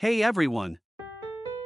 Hey everyone!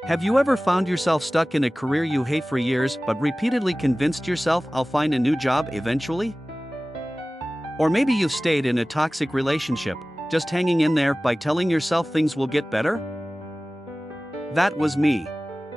Have you ever found yourself stuck in a career you hate for years but repeatedly convinced yourself I'll find a new job eventually? Or maybe you've stayed in a toxic relationship, just hanging in there by telling yourself things will get better? That was me.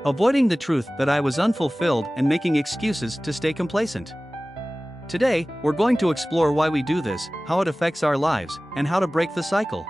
Avoiding the truth that I was unfulfilled and making excuses to stay complacent. Today, we're going to explore why we do this, how it affects our lives, and how to break the cycle.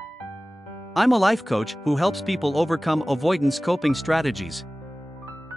I'm a life coach who helps people overcome avoidance coping strategies.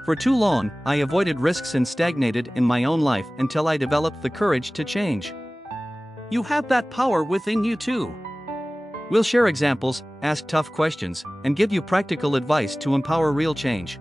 For too long, I avoided risks and stagnated in my own life until I developed the courage to change. You have that power within you too. We'll share examples, ask tough questions, and give you practical advice to empower real change.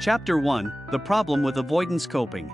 Chapter 1 The Problem with Avoidance Coping.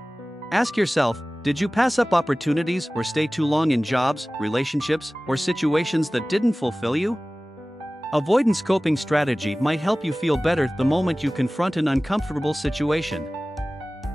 Ask yourself Did you pass up opportunities or stay too long in jobs, relationships, or situations that didn't fulfill you? Avoidance coping strategy might help you feel better the moment you confront an uncomfortable situation.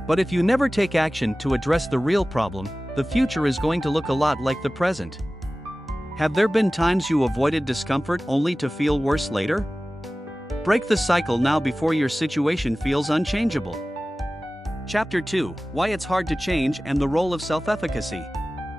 But if you never take action to address the real problem, the future is going to look a lot like the present. Have there been times you avoided discomfort only to feel worse later? Break the cycle now before your situation feels unchangeable. Chapter 2 Why It's Hard to Change and the Role of Self Efficacy.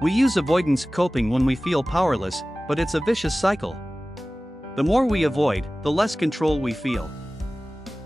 We use avoidance coping when we feel powerless, but it's a vicious cycle. The more we avoid, the less control we feel.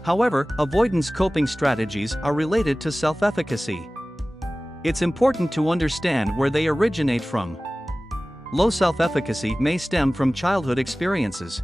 However, avoidance coping strategies are related to self efficacy. It's important to understand where they originate from. Low self efficacy may stem from childhood experiences.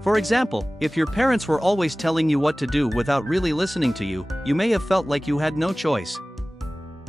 For example, if your parents were always telling you what to do without really listening to you, you may have felt like you had no choice.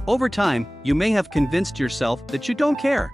Over time, you may have convinced yourself that you don't care.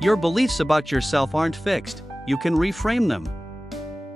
Your beliefs about yourself aren't fixed, you can reframe them.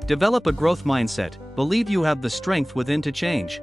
Develop a growth mindset, believe you have the strength within to change.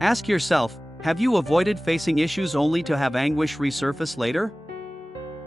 Ask yourself Have you avoided facing issues only to have anguish resurface later?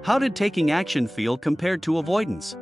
How did taking action feel compared to avoidance?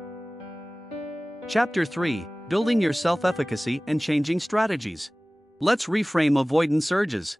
Chapter 3 Building Your Self Efficacy and Changing Strategies. Let's reframe avoidance urges.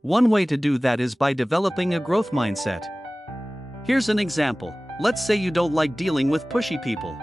One way to do that is by developing a growth mindset. Here's an example Let's say you don't like dealing with pushy people.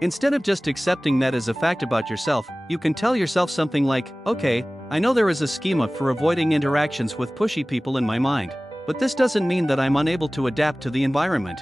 Instead of just accepting that as a fact about yourself, you can tell yourself something like, okay, I know there is a schema for avoiding interactions with pushy people in my mind, but this doesn't mean that I'm unable to adapt to the environment.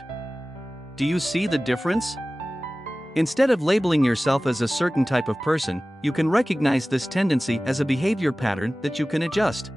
Do you see the difference? Instead of labeling yourself as a certain type of person, you can recognize this tendency as a behavior pattern that you can adjust.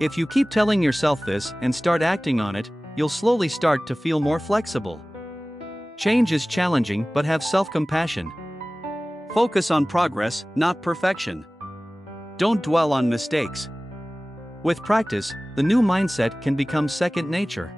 If you keep telling yourself this and start acting on it, you'll slowly start to feel more flexible. Change is challenging but have self compassion. Focus on progress, not perfection. Don't dwell on mistakes. With practice, the new mindset can become second nature.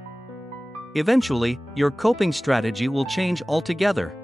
Eventually, your coping strategy will change altogether.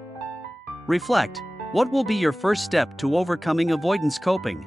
Reflect what will be your first step to overcoming avoidance coping?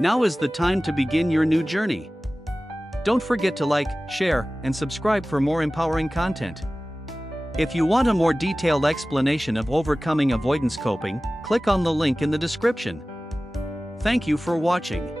Now is the time to begin your new journey. Don't forget to like, share, and subscribe for more empowering content. If you want a more detailed explanation of overcoming avoidance coping, click on the link in the description. Thank you for watching.